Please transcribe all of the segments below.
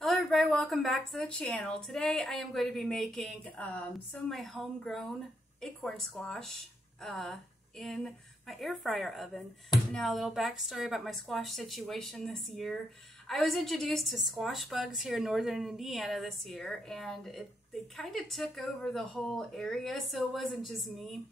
Hello everybody, welcome back to the channel. Today I am going to be making um, some of my homegrown acorn squash uh, in my air fryer oven. Now a little backstory about my squash situation this year. I was introduced to squash bugs here in northern Indiana this year and it, they kind of took over the whole area so it wasn't just me.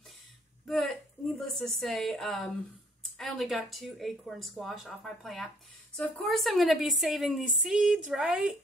But needless to say, um, I only got two acorn squash off my plant. So of course I'm going to be saving these seeds, right?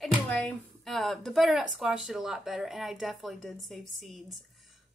Anyway, uh, the butternut squash did a lot better, and I definitely did save seeds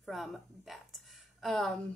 from that. Um,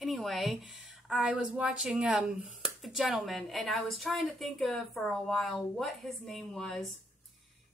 anyway, I was watching um, The Gentleman, and I was trying to think of for a while what his name was.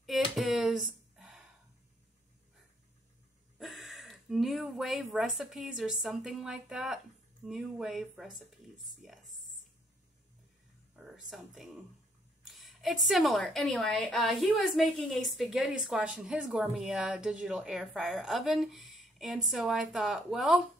It is New Wave Recipes or something like that. New Wave Recipes, yes. Or something. It's similar. Anyway, uh, he was making a spaghetti squash in his Gourmia uh, digital air fryer oven. And so I thought, well,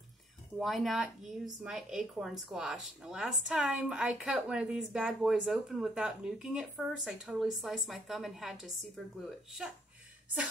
why not use my acorn squash? The last time I cut one of these bad boys open without nuking it first, I totally sliced my thumb and had to super glue it shut. So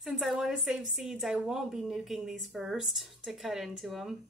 since I want to save seeds, I won't be nuking these first to cut into them.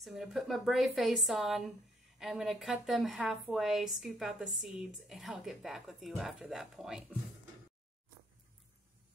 So I'm going to put my brave face on and I'm going to cut them halfway, scoop out the seeds, and I'll get back with you after that point.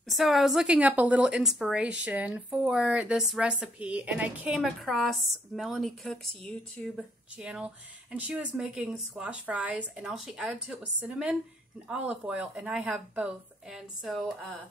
So I was looking up a little inspiration for this recipe and I came across Melanie Cook's YouTube channel and she was making squash fries and all she added to it was cinnamon and olive oil and I have both and so uh,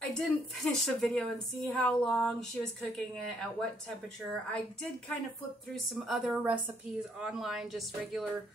I didn't finish the video and see how long she was cooking it, at what temperature. I did kind of flip through some other recipes online, just regular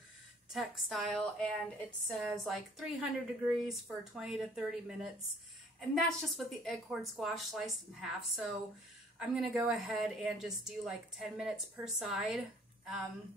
textile, and it says like 300 degrees for 20 to 30 minutes. And that's just with the acorn squash sliced in half. So I'm going to go ahead and just do like 10 minutes per side. Um,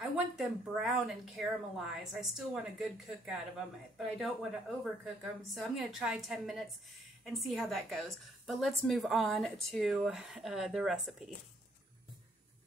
I want them brown and caramelized. I still want a good cook out of them, but I don't want to overcook them. So I'm going to try 10 minutes and see how that goes. But let's move on to uh, the recipe.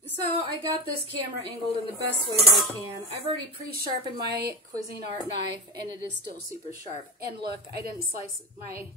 So I got this camera angled in the best way that I can. I've already pre-sharpened my Cuisinart knife and it is still super sharp. And look, I didn't slice my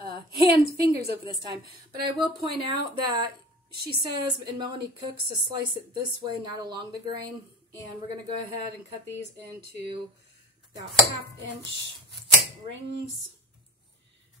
uh, hands, fingers open this time. But I will point out that she says and Melanie Cooks to slice it this way, not along the grain. And we're going to go ahead and cut these into about half inch rings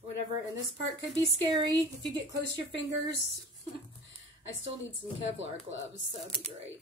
whatever. And this part could be scary if you get close to your fingers. I still need some Kevlar gloves. That would be great.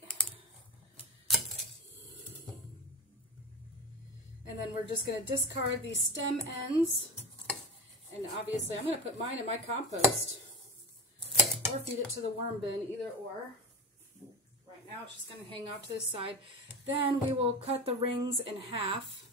And then we're just going to discard these stem ends. And obviously I'm going to put mine in my compost feed it to the worm bin, either or. Right now it's just going to hang out to this side. Then we will cut the rings in half.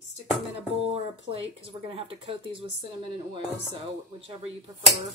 Stick them in a bowl or a plate because we're going to have to coat these with cinnamon and oil, so whichever you prefer.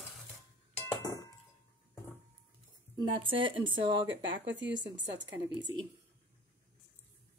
And that's it, and so I'll get back with you since that's kind of easy.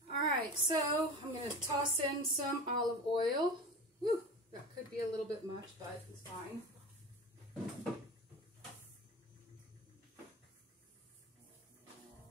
Alright, so I'm going to toss in some olive oil. That could be a little bit much, but it's fine.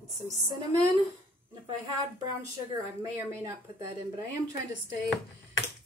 And some cinnamon. And if I had brown sugar, I may or may not put that in, but I am trying to stay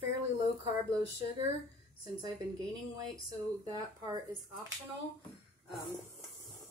fairly low carb, low sugar since I've been gaining weight, so that part is optional. Um,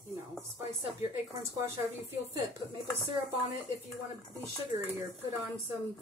you know, spice up your acorn squash however you feel fit. Put maple syrup on it if you want to be sugary, or put on some,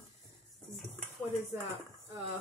what is that, uh,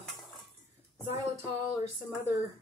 xylitol or some other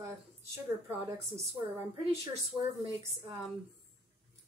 uh, sugar products and Swerve. I'm pretty sure Swerve makes um,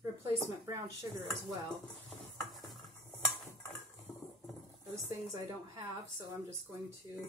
replacement brown sugar as well. Those things I don't have, so I'm just going to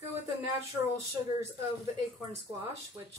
go with the natural sugars of the acorn squash, which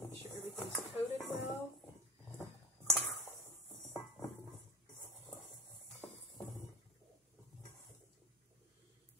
make sure everything's coated well.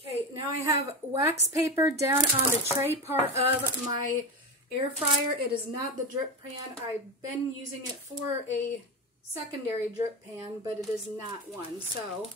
Okay, now I have wax paper down on the tray part of my air fryer. It is not the drip pan. I've been using it for a secondary drip pan, but it is not one. So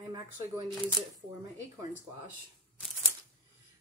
I'm actually going to use it for my acorn squash.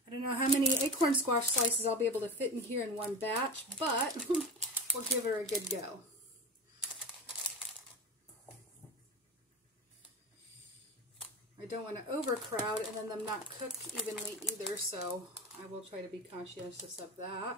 I don't know how many acorn squash slices I'll be able to fit in here in one batch, but we'll give her a good go. I don't want to overcrowd and then them not cook evenly either, so I will try to be conscientious of that.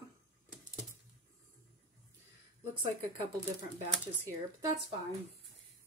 Looks like a couple different batches here, but that's fine.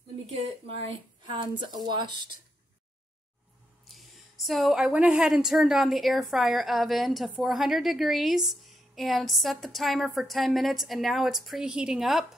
Let me get my hands washed. So I went ahead and turned on the air fryer oven to 400 degrees and set the timer for 10 minutes and now it's preheating up.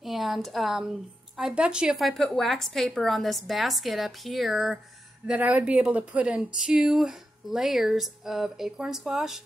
And um, I bet you if I put wax paper on this basket up here that I would be able to put in two layers of acorn squash.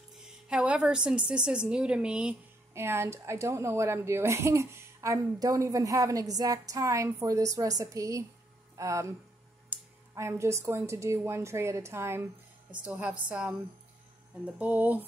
However, since this is new to me and I don't know what I'm doing, I don't even have an exact time for this recipe. Um, I am just going to do one tray at a time. I still have some in the bowl.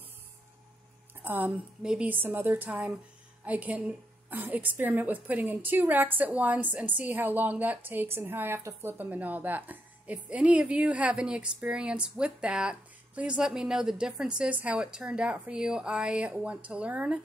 Um, maybe some other time I can experiment with putting in two racks at once and see how long that takes and how I have to flip them and all that. If any of you have any experience with that, please let me know the differences, how it turned out for you. I want to learn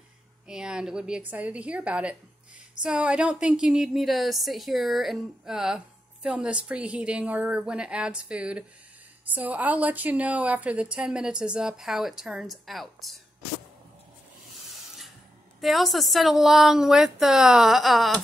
and would be excited to hear about it. So I don't think you need me to sit here and uh, film this preheating or when it adds food. So I'll let you know after the 10 minutes is up how it turns out. They also said along with the uh,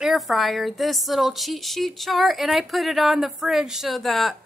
air fryer this little cheat sheet chart and I put it on the fridge so that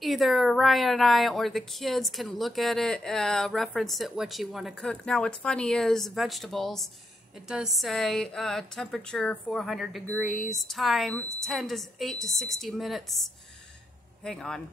either Ryan and I or the kids can look at it, uh, reference it, what you want to cook. Now what's funny is vegetables, it does say uh, temperature 400 degrees, time 10 to 8 to 60 minutes. Hang on.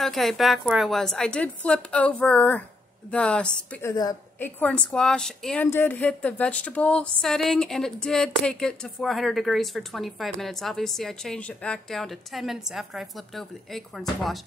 Okay, back where I was. I did flip over the the acorn squash and did hit the vegetable setting and it did take it to 400 degrees for 25 minutes. Obviously I changed it back down to 10 minutes after I flipped over the acorn squash.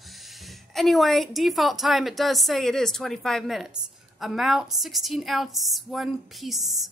Anyway, default time it does say it is 25 minutes. Amount 16 ounce one piece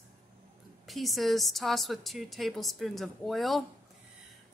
pieces tossed with two tablespoons of oil.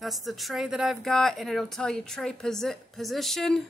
That's the tray that I've got and it'll tell you tray posi position.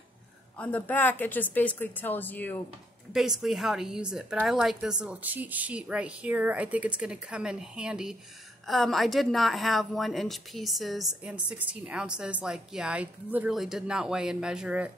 On the back it just basically tells you basically how to use it. But I like this little cheat sheet right here. I think it's going to come in handy. Um, I did not have one inch pieces and 16 ounces. Like, yeah, I literally did not weigh and measure it.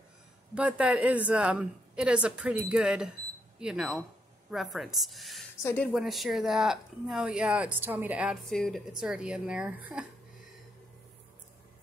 But that is, um, it is a pretty good, you know, reference. So I did want to share that. No, yeah, it's telling me to add food. It's already in there.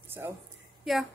so, yeah.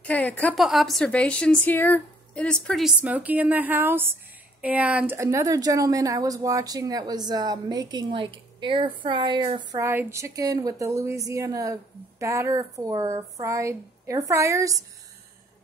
Okay, a couple observations here it is pretty smoky in the house. And another gentleman I was watching that was uh, making like air fryer fried chicken with the Louisiana batter for fried air fryers.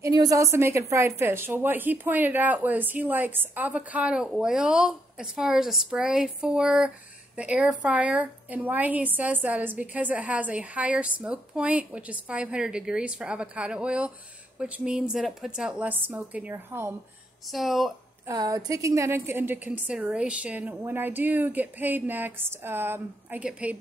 And he was also making fried fish. Well, what he pointed out was he likes avocado oil as far as a spray for the air fryer. And why he says that is because it has a higher smoke point, which is 500 degrees for avocado oil which means that it puts out less smoke in your home. So uh, taking that into consideration, when I do get paid next, um, I get paid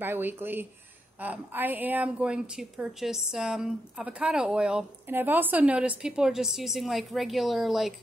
biweekly. Um, I am going to purchase some avocado oil. And I've also noticed people are just using like regular like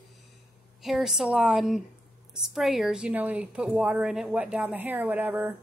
hair salon sprayers, you know, you put water in it, wet down the hair or whatever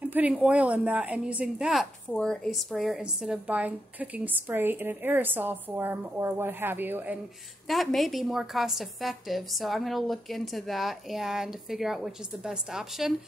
and putting oil in that and using that for a sprayer instead of buying cooking spray in an aerosol form or what have you. And that may be more cost effective. So I'm going to look into that and figure out which is the best option.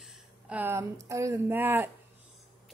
Um, other than that,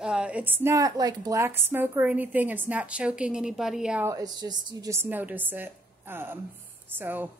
uh, it's not like black smoke or anything. It's not choking anybody out. It's just, you just notice it. Um, so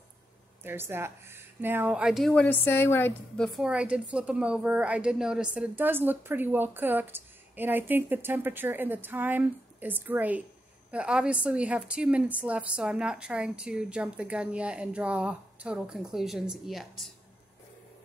there's that. Now, I do want to say, when I before I did flip them over, I did notice that it does look pretty well cooked, and I think the temperature and the time is great. But obviously we have two minutes left, so I'm not trying to jump the gun yet and draw total conclusions yet.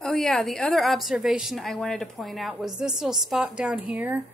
Oh yeah, the other observation I wanted to point out was this little spot down here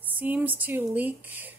seems to leak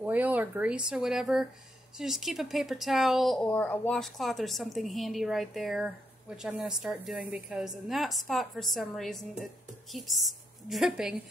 oil or grease or whatever. So just keep a paper towel or a washcloth or something handy right there which I'm going to start doing because in that spot, for some reason, it keeps dripping.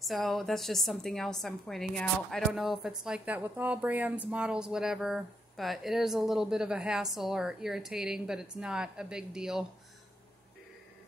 So that's just something else I'm pointing out. I don't know if it's like that with all brands, models, whatever, but it is a little bit of a hassle or irritating, but it's not a big deal.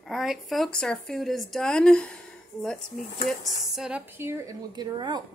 All right, folks, our food is done. Let me get set up here and we'll get her out.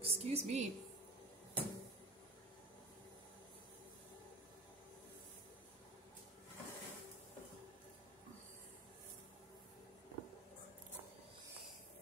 Excuse me.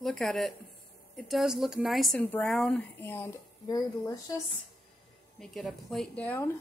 Look at it. It does look nice and brown and very delicious. Let me get a plate down.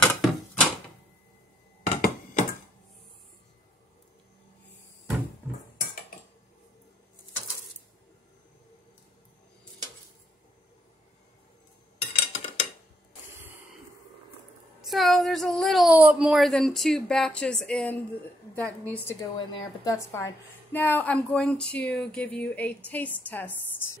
So there's a little more than two batches in that needs to go in there, but that's fine. Now I'm going to give you a taste test.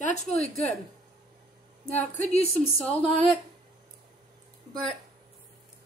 That's really good. Now, could use some salt on it, but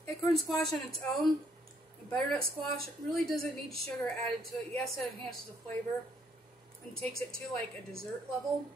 acorn squash on its own, butternut squash, really doesn't need sugar added to it. Yes, it enhances the flavor and takes it to like a dessert level,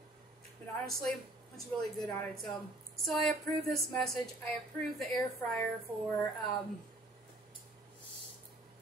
but honestly, it's really good on its own. So I approve this message. I approve the air fryer for um,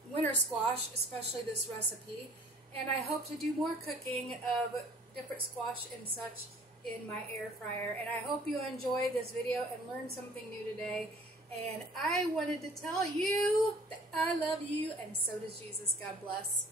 winter squash, especially this recipe. And I hope to do more cooking of different squash and such in my air fryer. And I hope you enjoy this video and learn something new today. And I wanted to tell you that I love you and so does Jesus. God bless.